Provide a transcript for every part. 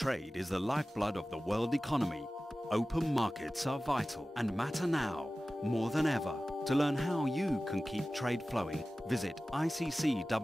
Trade is the lifeblood of the world economy. Open markets are vital and matter now more than ever. To learn how you can keep trade flowing, visit iccwbo.org.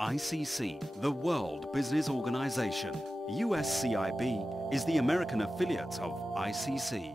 ICC, the World Business Organization. USCIB is the American affiliate of ICC.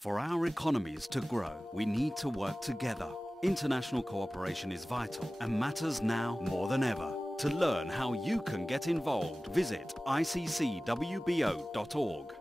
For our economies to grow, we need to work together. International cooperation is vital and matters now more than ever. To learn how you can get involved, visit iccwbo.org.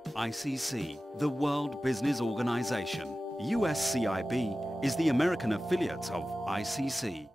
ICC, the World Business Organization. USCIB is the American affiliate of ICC.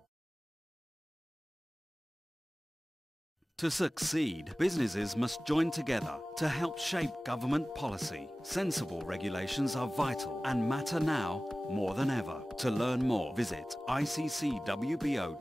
To succeed, businesses must join together to help shape government policy. Sensible regulations are vital and matter now more than ever. To learn more, visit iccwbo.org.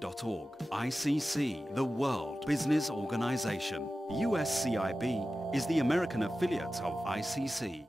ICC, the World Business Organization. USCIB is the American affiliate of ICC.